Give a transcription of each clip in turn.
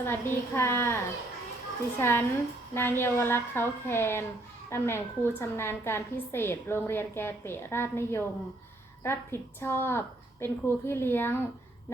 สวัสดีค่ะ ดิฉัน นางเยาวลักษ์เขาแคน ตำแหน่งครูชำนาญการพิเศษ โรงเรียนแกเปะราชนิยม รับผิดชอบ เป็นครูพี่เลี้ยง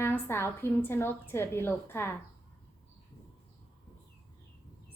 นางสาวพิมพ์ชนกเฉิดดิลกค่ะ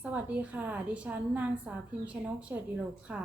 สวัสดีค่ะ ดิฉันนางสาวพิมพ์ชนกเฉิดดิโลกค่ะ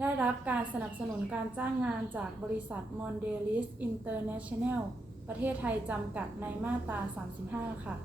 ได้รับการสนับสนุนการจ้างงานจากบริษัท m o n d e l i s International ประเทศไทยจำกัดในมาตรา 35 ค่ะ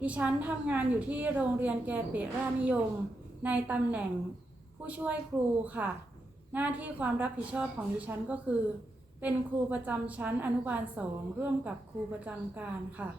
ดิฉันทำงานอยู่ที่โรงเรียนแกเปรานิยม ในตำแหน่งผู้ช่วยครูค่ะ หน้าที่ความรับผิดชอบของดิฉันก็คือ เป็นครูประจำชั้นอนุบาล2ร่วมกับครูประจำการค่ะ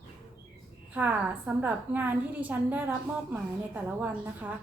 ค่ะสำหรับงานที่ดิฉันได้รับมอบหมายในแต่ละวันนะคะ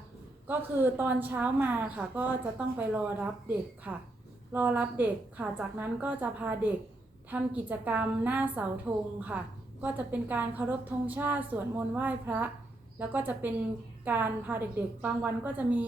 ก็คือตอนเช้ามาค่ะ ก็จะต้องไปรอรับเด็กค่ะ รอรับเด็กค่ะ จากนั้นก็จะพาเด็กทำกิจกรรมหน้าเสาธงค่ะ ก็จะเป็นการเคารพธงชาติสวดมนต์ไหว้พระ แล้วก็จะเป็นการพาเด็กๆ บางวันก็จะมี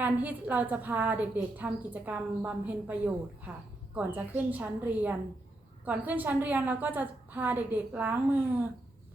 การที่เราจะพาเด็กๆทำกิจกรรมบำเพ็ญประโยชน์ค่ะ ก่อนจะขึ้นชั้นเรียน ก่อนขึ้นชั้นเรียนเราก็จะพาเด็กๆล้างมือ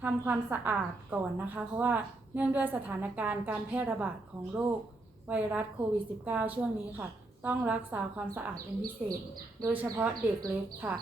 ทำความสะอาดก่อนนะคะ เพราะว่าเนื่องด้วยสถานการณ์การแพร่ระบาดของโรคไวรัสโควิด -19 ช่วงนี้ค่ะ ต้องรักษาความสะอาดเป็นพิเศษ โดยเฉพาะเด็กเล็กค่ะ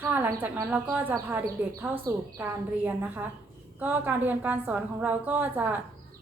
ค่ะหลังจากนั้นเราก็จะพาเด็กๆเข้าสู่การเรียนนะคะ ก็การเรียนการสอนของเราก็จะ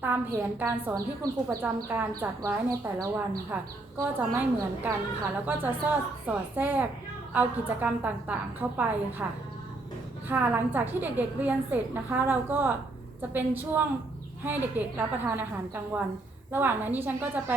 ตามแผนการสอนที่คุณครูประจำการจัดไว้ในแต่ละวันค่ะ ก็จะไม่เหมือนกันค่ะ แล้วก็จะสอดสอดแทรก เอากิจกรรมต่างๆ เข้าไปค่ะ ค่ะหลังจากที่เด็กๆเรียนเสร็จนะคะ เราก็จะเป็นช่วงให้เด็กๆ รับประทานอาหารกลางวัน ระหว่างนั้นดิฉันก็จะไป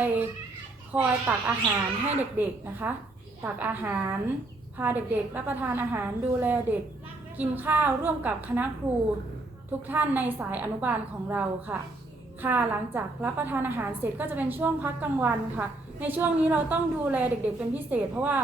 คอยตักอาหารให้เด็กๆนะคะ ตักอาหาร พาเด็กๆ รับประทานอาหารดูแลเด็ก กินข้าวร่วมกับคณะครู ทุกท่านในสายอนุบาลของเราค่ะ ค่ะหลังจากรับประทานอาหารเสร็จก็จะเป็นช่วงพักกลางวันค่ะ ในช่วงนี้เราต้องดูแลเด็ก ๆ เป็นพิเศษ เพราะว่า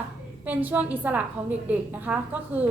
เป็นช่วงอิสระของเด็กๆนะคะ ก็คือ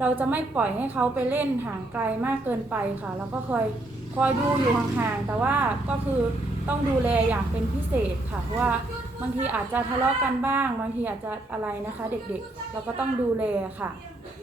เราจะไม่ปล่อยให้เขาไปเล่นห่างไกลมากเกินไปค่ะ แล้วก็คอยคอยดูอยู่ห่างๆแต่ว่าก็คือต้องดูแลอย่างเป็นพิเศษ ค่ะเพราะว่าบางทีอาจจะทะเลาะกันบ้าง บางทีอาจจะอะไรนะคะ เด็กๆ เราก็ต้องดูแลค่ะ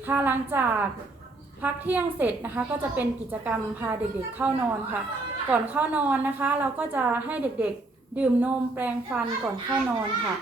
ค่ะหลังจากพักเที่ยงเสร็จนะคะ ก็จะเป็นกิจกรรมพาเด็กๆเข้านอนค่ะ ก่อนเข้านอนนะคะ เราก็จะให้เด็กๆ ดื่มนมแปรงฟันก่อนเข้านอนค่ะ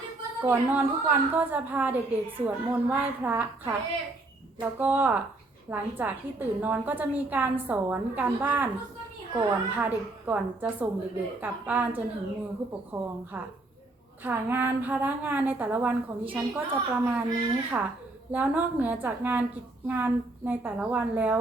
ก่อนนอนทุกวันก็จะพาเด็กๆ สวดมนต์ไหว้พระค่ะ แล้วก็หลังจากที่ตื่นนอนก็จะมีการสอนการบ้าน ก่อนพาเด็กก่อนจะส่งเด็กๆกลับบ้านจนถึงมือผู้ปกครองค่ะ ค่ะงานภาระงานในแต่ละวันของดิฉันก็จะประมาณนี้ค่ะ แล้วนอกเหนือจากงานกิจงานในแต่ละวันแล้ว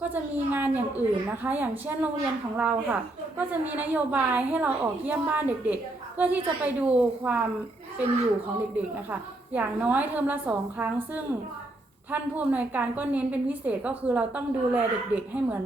ก็จะมีงานอย่างอื่นนะคะ อย่างเช่นโรงเรียนของเราค่ะ ก็จะมีนโยบายให้เราออกเยี่ยมบ้านเด็กๆ เพื่อที่จะไปดูความเป็นอยู่ของเด็กๆนะคะ อย่างน้อยเทอมละสองครั้งซึ่งท่านผู้อำนวยการก็เน้นเป็นพิเศษก็คือเราต้องดูแลเด็กๆ ให้เหมือน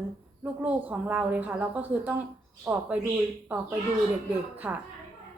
ลูกๆของเราเลยค่ะ เราก็คือต้องออกไปดูออกไปดูเด็กๆค่ะ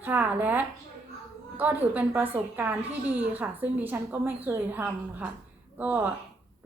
ค่ะและก็ถือเป็นประสบการณ์ที่ดีค่ะ ซึ่งดิฉันก็ไม่เคยทำค่ะ ก็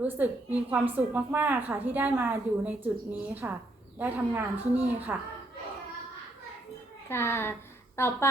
รู้สึกมีความสุขมากๆค่ะ ที่ได้มาอยู่ในจุดนี้ค่ะ ได้ทำงานที่นี่ค่ะ ค่ะ ต่อไป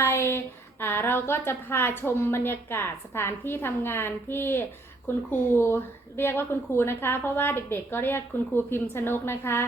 อ่าเราก็จะพาชมบรรยากาศสถานที่ทำงานที่คุณครูเรียกว่าคุณครูนะคะ เพราะว่าเด็กๆ ก็เรียกคุณครูพิมพ์ชนกนะคะ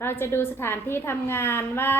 เราจะดูสถานที่ทำงานว่า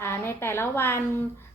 อ่าในแต่ละวัน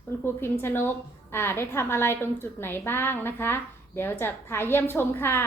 คุณครูพิมพ์ชนกอ่าได้ทำอะไรตรงจุดไหนบ้างนะคะ เดี๋ยวจะพาเยี่ยมชมค่ะ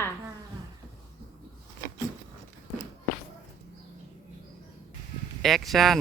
แอคชั่น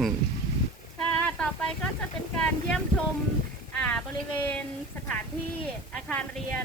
ค่ะ ต่อไปก็จะเป็นการเยี่ยมชมอ่าบริเวณสถานที่อาคารเรียน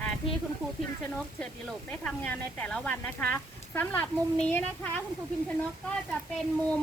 อ่าที่คุณครูพิมพ์ชนกเฉิดดิโลกได้ทำงานในแต่ละวันนะคะ สำหรับมุมนี้นะคะ คุณครูพิมพ์ชนกก็จะเป็นมุม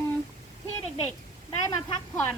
ที่เด็กๆได้มาพักผ่อน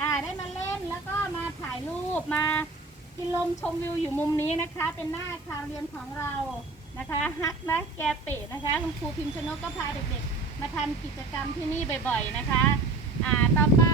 อ่าได้มาเล่นแล้วก็มาถ่ายรูปมากินลมชมวิวอยู่มุมนี้นะคะ เป็นหน้าอาคารเรียนของเรานะคะฮักนะแกเปะนะคะคุณครูพิมพ์ชนกก็พาเด็กๆ มาทำกิจกรรมที่นี่บ่อยๆนะคะ อ่าต่อไป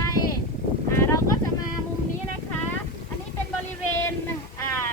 อ่า เราก็จะมามุมนี้นะคะ อันนี้เป็นบริเวณ อ่า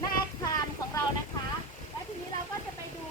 หน้าอาคารของเรานะคะ แล้วทีนี้เราก็จะไปดู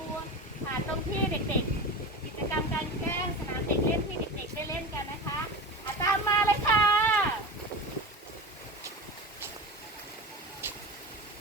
อ่า ตรง ที่เด็กๆ กิจกรรมการแกล้งสนามเด็กเล่นที่เด็กๆได้เล่นกันนะคะอาตามมาเลยค่ะ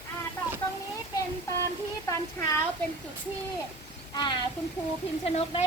อาต่อตรงนี้เป็นตอนที่ตอนเช้าเป็นจุดที่คุณครูพิมพ์ชนกได้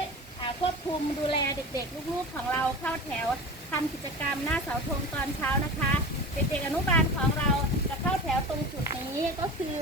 ควบคุมดูแลเด็กๆ ลูกๆของเราเข้าแถวทำกิจกรรมหน้าเสาธงตอนเช้านะคะ เด็กๆอนุบาลของเราจะเข้าแถวตรงจุดนี้ก็คือ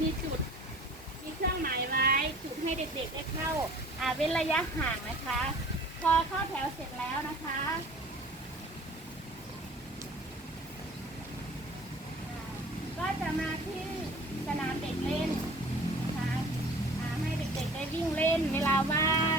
มีจุด มีเครื่องหมายไว้จุดให้เด็กๆได้เข้าอ่าเว้นระยะห่างนะคะ พอเข้าแถวเสร็จแล้วนะคะก็จะมาที่สนามเด็กเล่นนะคะให้เด็กๆได้วิ่งเล่น เวลาว่าง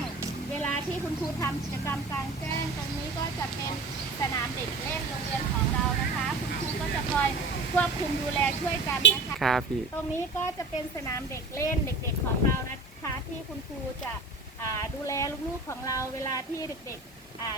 เวลาที่คุณครูทำกิจกรรมกลางแจ้งตรงนี้ก็จะเป็นสนามเด็กเล่นโรงเรียนของเรานะคะ คุณครูก็จะคอยควบคุมดูแลช่วยกันนะคะ ครับพี่ ตรงนี้ก็จะเป็นสนามเด็กเล่นเด็กๆของเรานะคะ ที่คุณครูจะอ่าดูแลลูกๆของเราเวลาที่เด็กๆอ่า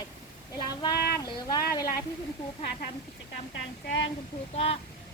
เวลาว่างหรือว่าเวลาที่คุณครูพาทำกิจกรรมกลางแจ้ง คุณครูก็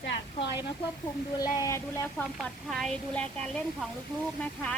จะคอยมาควบคุมดูแล ดูแลความปลอดภัย ดูแลการเล่นของลูกๆนะคะ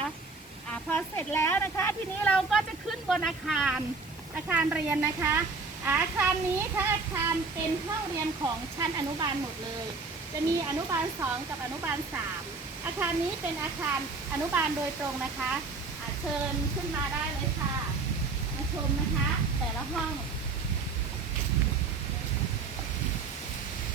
อาพอเสร็จแล้วนะคะทีนี้เราก็จะขึ้นบนอาคารอาคารเรียนนะคะ อาคารนี้ค่ะอาคารเป็นห้องเรียนของชั้นอนุบาลหมดเลย จะมีอนุบาล 2 กับอนุบาล 3 อาคารนี้เป็นอาคารอนุบาลโดยตรงนะคะเชิญขึ้นมาได้เลยค่ะ มาชมนะคะ แต่ละห้อง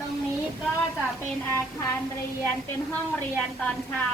ตรงนี้ก็จะเป็นอาคารเรียนเป็นห้องเรียนตอนเช้า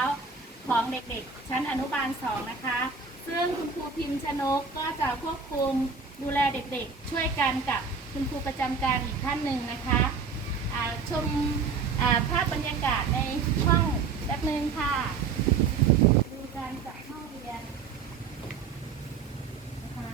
ของเด็กๆ ชั้นอนุบาลสองนะคะ ซึ่งคุณครูพิมพ์ชนกก็จะควบคุมดูแลเด็กๆ ช่วยกันกับคุณครูประจำการอีกท่านหนึ่งนะคะชมภาพบรรยากาศในห้องแป๊บนึงค่ะ ดูการจัดห้องเรียนนะคะ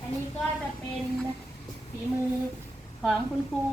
อันนี้ก็จะเป็นฝีมือของคุณครู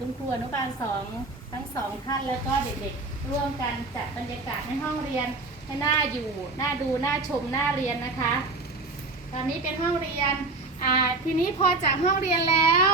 คุณครูอนุบาลสองทั้งสองท่านแล้วก็เด็กๆ ร่วมกันจัดบรรยากาศในห้องเรียนให้น่าอยู่น่าดูน่าชมน่าเรียนนะคะ ตอนนี้เป็นห้องเรียนทีนี้พอจากห้องเรียนแล้ว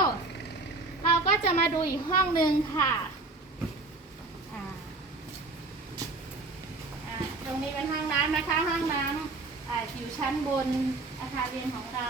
เราก็จะมาดูอีกห้องหนึ่งค่ะตรงนี้เป็นห้องน้ำนะคะห้องน้ำออยู่ชั้นบนอาคารเรียนของเรา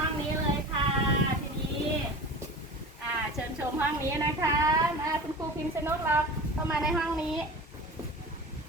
ห้องนี้เลยค่ะทีนี้อ่าเชิญชมห้องนี้นะคะมาคุณครูพิมพ์ชนกเราเข้ามา ในห้องนี้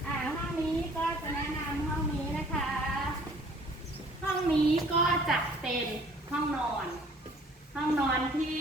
อ่าห้องนี้ก็จะแนะนำห้องนี้นะคะ ห้องนี้ก็จะเป็นห้องนอน ห้องนอนที่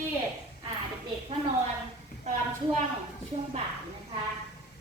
อ่าเด็กๆเขานอนตอนช่วงช่วงบ่ายนะคะ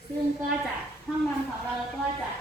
ซึ่งก็จะห้องนอนของเราก็จะ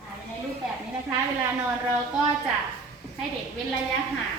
อ่าในรูปแบบนี้นะคะ เวลานอนเราก็จะให้เด็กเว้นระยะห่าง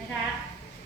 นะคะ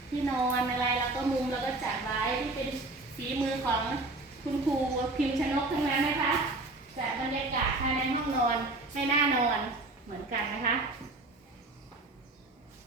ที่นอนอะไรเราก็มุมเราก็จัดไว้ที่เป็นฝีมือของ คุณครูพิมพ์ชนกทั้งนั้นนะคะจัดบรรยากาศภายในห้องนอนให้น่านอนเหมือนกันนะคะ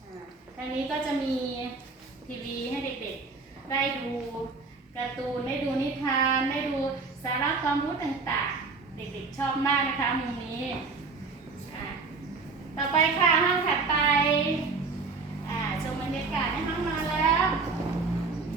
อ่าทางนี้ก็จะมีทีวีให้เด็กๆ ได้ดูการ์ตูนได้ดูนิทานได้ดูสาระความรู้ต่างๆ เด็กๆชอบมากนะคะมุมนี้อ่าต่อไปค่ะห้องถัดไปอ่าชมบรรยากาศในห้องนอนแล้ว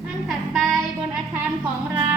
ห้องถัดไปบนอาคารของเรา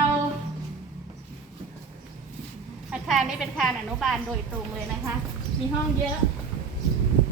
อาคารนี้เป็นอาคารอนุบาลโดยตรงเลยนะคะ มีห้องเยอะ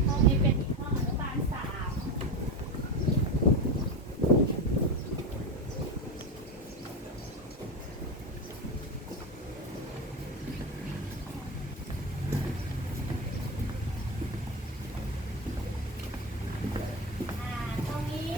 ห้องนี้เป็นห้องอนุบาลสามตรงนี้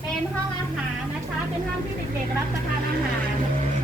เป็นห้องอาหารนะคะ เป็นห้องที่เด็กๆรับประทานอาหาร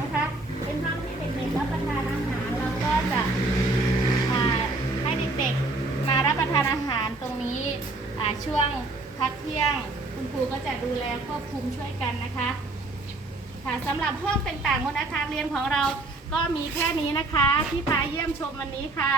นะคะ เป็นห้องที่เด็กๆรับประทานอาหารเราก็จะอ่าให้เด็กๆมารับประ ทานอาหารตรงนี้ช่วงพักเที่ยง คุณครูก็จะดูแลควบคุมช่วยกันนะคะค่ะสำหรับห้องต่างๆบนอาคารเรียนของเราก็มีแค่นี้นะคะ ที่พาเยี่ยมชมวันนี้ค่ะ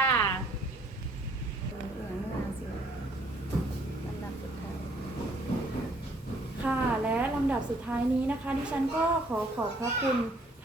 ค่ะและลำดับสุดท้ายนี้นะคะ ดิฉันก็ขอขอบพระคุณ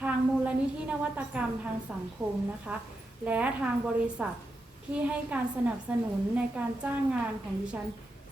ทางมูลนิธินวัตกรรมทางสังคมนะคะ และทางบริษัท ที่ให้การสนับสนุนในการจ้างงานของดิฉัน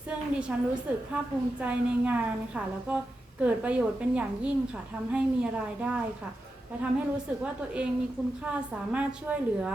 ซึ่งดิฉันรู้สึกภาคภูมิใจในงานค่ะ แล้วก็เกิดประโยชน์เป็นอย่างยิ่งค่ะทำให้มีรายได้ค่ะ และทำให้รู้สึกว่าตัวเองมีคุณค่าสามารถช่วยเหลือ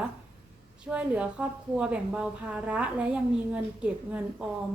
ช่วยเหลือครอบครัวแบ่งเบาภาระ และยังมีเงินเก็บเงินออม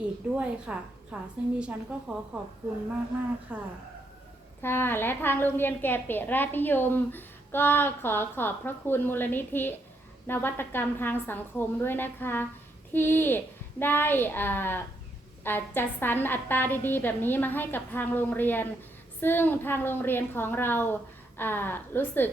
อีกด้วยค่ะ ค่ะ ซึ่งดิฉันก็ขอขอบคุณมาก ๆ ค่ะ ค่ะ และทางโรงเรียนแก่เปะราชนิยม ก็ขอขอบพระคุณมูลนิธิ นวัตกรรมทางสังคมด้วยนะคะ ที่ได้จัดสรรอัตราดีๆ แบบนี้มาให้กับทางโรงเรียน ซึ่งทางโรงเรียนของเรารู้สึก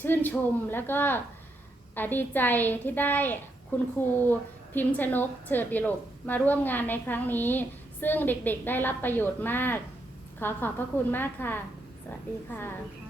ชื่นชม แล้วก็ดีใจที่ได้คุณครูพิมพ์ชนกเฉิดดิลกมาร่วมงานในครั้งนี้ ซึ่งเด็กๆได้รับประโยชน์มาก ขอขอบพระคุณมากค่ะ สวัสดีค่ะ